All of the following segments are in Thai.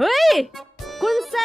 เฮ้ยคุณเซ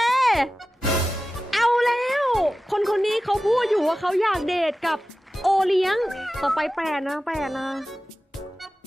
เอาแล้ว คนคนนี้เขาพูดอยู่ว่าเขาอยากเดทกับโอเลี้ยง ต่อไปแปดนะแปดนะ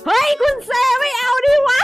เฮ้ยคุณเซไม่เอาดิวะ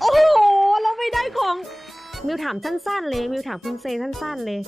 โอ้โห เราไม่ได้ของ มิวถามสั้นๆเลย มิวถามคุณเซสั้นๆเลย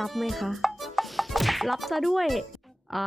รับไหมคะ รับซะด้วยอ่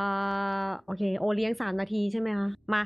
าโอเค โอเลี้ยงสามนาทีใช่ไหมคะ มา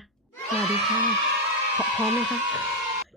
สวัสดีค่ะพร้อพร้อมไหมคะ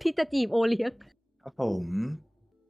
ที่จะจีบโอเลี้ยงครับผม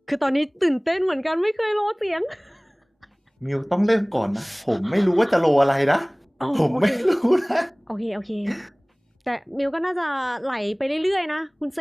คือตอนนี้ตื่นเต้นเหมือนกันไม่เคยรอเสียง มิวต้องเริ่มก่อนนะ ผมไม่รู้ว่าจะโลอะไรนะอ๋อผมไม่รู้นะ โอเค โอเค แต่มิวก็น่าจะไหลไปเรื่อยๆนะ คุณเซ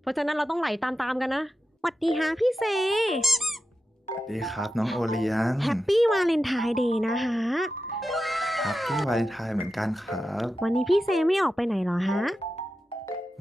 เพราะฉะนั้นเราต้องไหลตามๆกันนะสวัสดีฮะพี่เซสวัสดีครับน้องโอเลียงแฮปปี้วาเลนไทน์เดย์นะคะครับพี่วาเลนไทน์เหมือนกันครับ วันนี้พี่เซไม่ออกไปไหนเหรอฮะ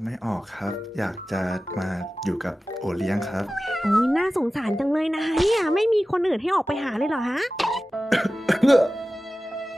ไม่ออกครับ อยากจะมาอยู่กับโอเลี้ยงครับ โอ้ยน่าสงสารจังเลยนะคะเนี่ยไม่มีคนอื่นให้ออกไปหาเลยเหรอฮะ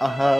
อ่า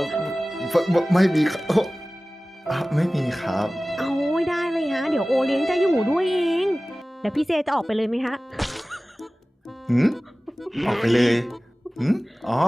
ไม่ไม่ไม่มีครับอะไม่มีครับ เอาไม่ได้เลยฮะ เดี๋ยวโอเลี้ยงจะอยู่ด้วยเองเดี๋ยวพี่เซจะออกไปเลยไหมฮะหืมออกไปเลยหืมอ๋อ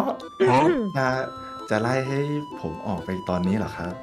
จะจะไล่ให้ผมออกไปตอนนี้เหรอครับ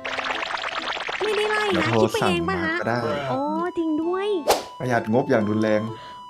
ไม่ได้ไล่เดี๋ยวนะโทรคิดไปสั่เองงป่ะมาฮะก็ ได้ อ๋อจริงด้วย ประหยัดงบอย่างรุนแรง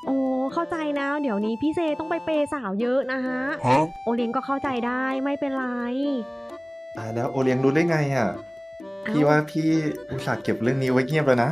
โอ้เข้าใจนะเดี๋ยวนี้พี่เซต้องไปเปย์สาวเยอะนะฮะ โอเลี้ยงก็เข้าใจได้ไม่เป็นไร ตายแล้วโอเลี้ยงรู้ได้ไงอะเอ้าพี่ว่าพี่อุตส่าห์เก็บเรื่องนี้ไว้เงียบแล้วนะ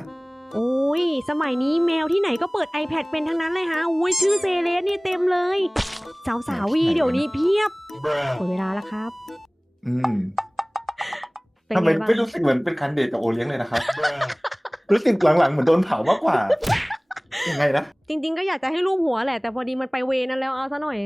โอ้ยสมัยนี้แมวที่ไหนก็เปิด iPad เป็นทั้งนั้นเลยฮะอุ้ยชื่อเซเลสนี่เต็มเลย สาวสาวๆวีเดี๋ยวนี้เพียบหมดเวลาแล้วครับ อืมเป็นทำไมไงบ้างไม่รู้สึกเหมือนเป็นการเดทกับโอเลี้ยงเลยนะครับ รู้สึกหลังๆเหมือนโดนเผามากกว่า ยังไงนะ จริง ๆ ก็อยากจะให้รูปหัวแหละ แต่พอดีมันไปเวนั้นแล้วเอาซะหน่อย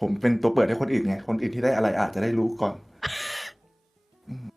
ผมเป็นตัวเปิดให้คนอื่นไง คนอื่นที่ได้อะไรอาจจะได้รู้ก่อน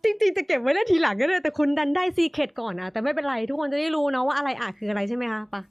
จริงๆ จะเก็บไว้ได้ทีหลังก็ได้แต่คุณดันได้ซีเคดก่อนอะแต่ไม่เป็นไรทุกคนจะได้รู้นะว่าอะไรอะคืออะไรใช่ไหมคะปะ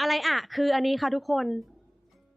อะไรอะคืออันนี้ค่ะทุกคน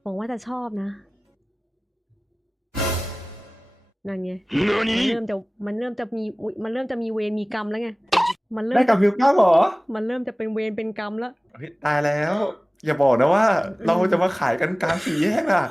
หวังว่าจะชอบนะนั่นไงมันเริ่มจะมันเริ่มจะมีอุ๊ยมันเริ่มจะมีเวรมีกรรมแล้วไง มันเริ่มได้กับวิวก้าเหรอมันเริ่มจะเป็นเวรเป็นกรรมแล้ว เฮ้ยตายแล้ว อย่าบอกนะว่า เราจะมาขายกันกลางสี่แยกอะ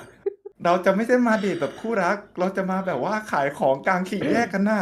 เราจะไม่ใช่มาเดทแบบคู่รัก เราจะมาแบบว่าขายของกลางสี่แยกกันน่ะ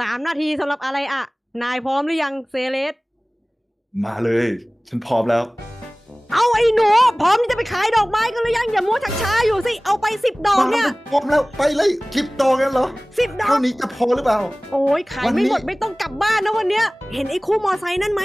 สามนาทีสำหรับอะไรอะนายพร้อมหรือยังเซเลส มาเลย ฉันพร้อมแล้ว เอาไอ้หนู ขายดอกไม้กันหรือยังอย่ามัวชักช้าอยู่สิ เอาไปสิบดอกเนี่ยพร้อมแล้วไปเลยคลิปโตกันเหรอสิบดอกเท่านี้จะพอหรือเปล่า โอ้ยขายวันไม่นี้หมดไม่ต้องกลับบ้านนะวันเนี้ย เห็นไอ้คู่มอไซค์นั่นไหม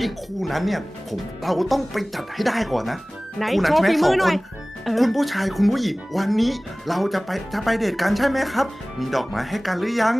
ไอ้คู่นั้นเนี่ย ผมเราต้องไปจัดให้ได้ก่อนนะไหนคู่นั้โชนว์ใช่ไหมฝีสมืองอหน่คอยนเออคุณผู้ชายคุณผู้หญิงวันนี้เราจะไปจะไปเดทกันใช่ไหมครับ มีดอกไม้ให้กันหรือยัง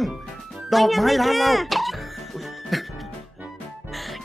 ดอกไม้ร้านเรา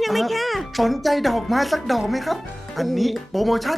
ยังไม่แค่สนใจดอกไม้สักดอกไหมครับ อันนี้โปรโมชั่น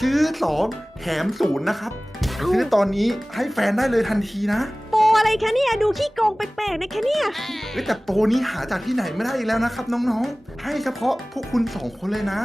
ซื้อสองแถมศูนย์นะครับเอ้าซื้อตอนนี้ให้แฟนได้เลยทันทีนะ โปรอะไรคะเนี่ย ดูขี้โกงแปลกๆนะคะเนี่ย เอ้ยแต่โปรนี้หาจากที่ไหนไม่ได้อีกแล้วนะครับน้องๆ ให้เฉพาะพวกคุณสองคนเลยนะ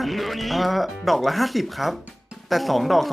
เอ่อดอกละ 50 ครับ แต่ 2 ดอก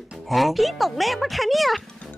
200 พี่ตกเลขปะคะเนี่ย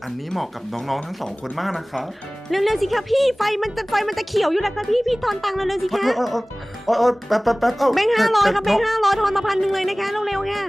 อันนี้เหมาะกับน้องๆทั้งสองคนมากนะครับเร็วๆสิคะพี่ไฟมันจะไฟมันจะเขียวอยู่แล้วค่ะพี่พี่ทอนตังค์เร็วๆสิโอ๊ยคะโอ๊ยโอ๊ยโอ๊ยโอ๊ยแป๊บแป๊บแป๊บเอ้าแบงค์ห้าร้อยครับแบแต่งค์ห้าร้อยทอนมาพันหนึ่งเลยนะคะเร็วๆค่ะ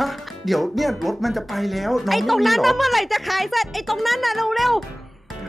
ฮะเดี๋ยวเนี่ยรถมันจะไปแล้วน้องไอ้ตรงไม่มีนั้นเหรอนะเมื่อไหร่จะขายเสร็จไอ้ตรงนั้นน่ะเร็ว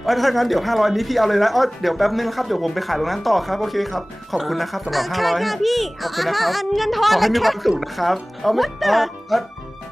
เอ้ยถ้างั้นเดี๋ยว 500 นี้พี่เอาเลยนะอ๋อเดี๋ยวแป๊บนึงนะครับเดี๋ยวผมไปขายตรงนั้นต่อครับโอเคครับขอบคุณนะครับๆสำหรับอะค่ะค่ะ500พี่ขอบคุณนะครับอะเงินทอขนอให้มีนะคคะวามสุขนะครับเอาไม่ What the? เอาเอา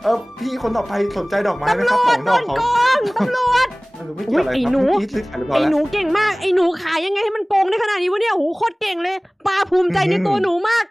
เอาพี่คนต่อไปสนใจดอกไม้ไหมตำครรับวขจองโดดอกนของ โกงตำรวจ มันไม่เกี่ยวอะไรอุ๊ยไอ้ครับหนูเมื่อกี้ซื้อขายเรียบร้อยไอ้แล้วหนูเก่งมากไอ้หนูขายยังไงให้มันโกงได้ขนาดนี้วะเนี่ยโหโคตรเก่งเลยป้าภูมิใจในตัวหนูมาก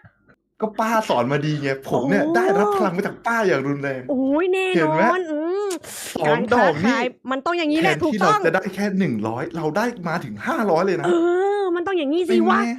ก็ป้าสอนมาดีไง ผมเนี่ยโอ้ ได้รับพลังมาจากป้าอย่างรุนแรง โอ้ยแน่เห็นนไหมอนอืมสองดอกนี่ ขายมันต้องอย่างนี้แทแหละนถูกที่ต้เราอง จะได้แค่หนึ่งร้อยเราได้มาถึงห้าร้อยเลยนะเออ มันต้องอย่างนี้สิเป็นวะไง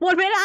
หมดเวลา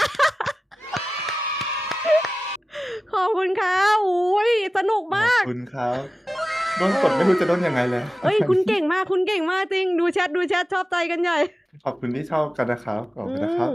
ขอบคุณค่ะโอ้ยสนุกขมาอกบคุณครับ โดนกดไม่รู้จะโดนยังไงแล้วเอ้ยคุณเก่งมากคุณเก่งมากจริง ดูแชทดูแชทชอบใจกันใหญ่ขอบคุณที่ชอบกันนะครับขอบคุณนะครับ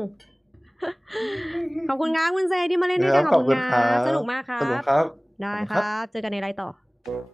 ขอบคุณง้างคุณเซที่มาเล่นด้วยกันขอบคุณงาสนุกมากครับสนุกครับ ได้ครับ เจอกันในไลน์ต่อ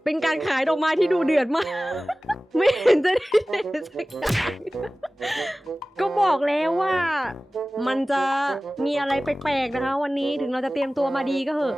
เป็นการขายดอกไม้ที่ดูเดือดมาก ไม่เห็นจะได้สักอย่างก็บอกแล้วว่า มันจะมีอะไรแปลกๆนะคะ วันนี้ถึงเราจะเตรียมตัวมาดีก็เหอะ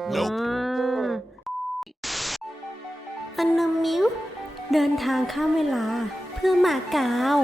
เดินทางข้ามเวลาเพื่อมาเกาว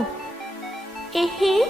เอ๊ะ